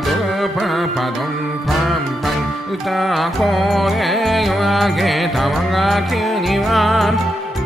ドパパドンパンパン歌声を明げた我が急には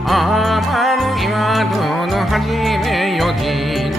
まる岩戸の初めより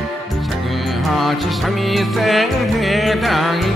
尺八三味線兵隊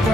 と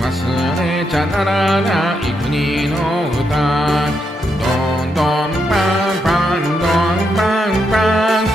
忘れちゃならない国の歌どんどんパンパンどんパンパン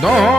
どん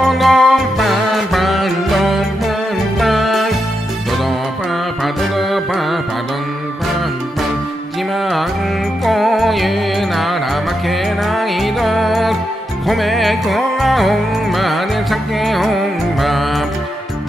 米粉が本場で酒本場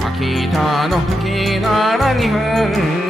秋田の吹きなら日本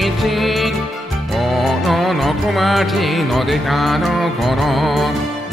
一。大野の小町の出たの頃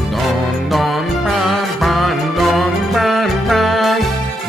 どんどんパンパンどんパンパン。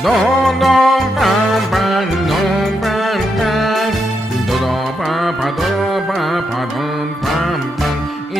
どん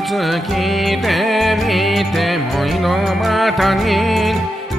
つ聞いてみても井の股に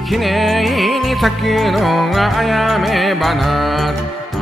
きれいに咲くのがあやめ花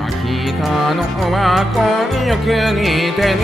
秋田のおばこによく似て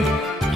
る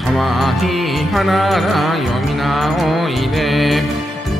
かわいい花だよみなおいで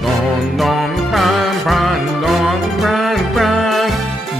どんどんパンパンどんパンパン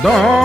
どんどん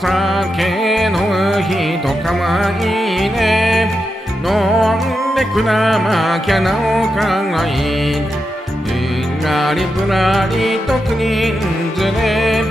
酒の人かわいいね。飲んでくらまきゃなおかがい。いぶらりぶらりと9人ずれ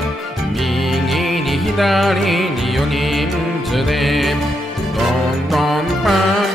右に左に4人ずれどんどん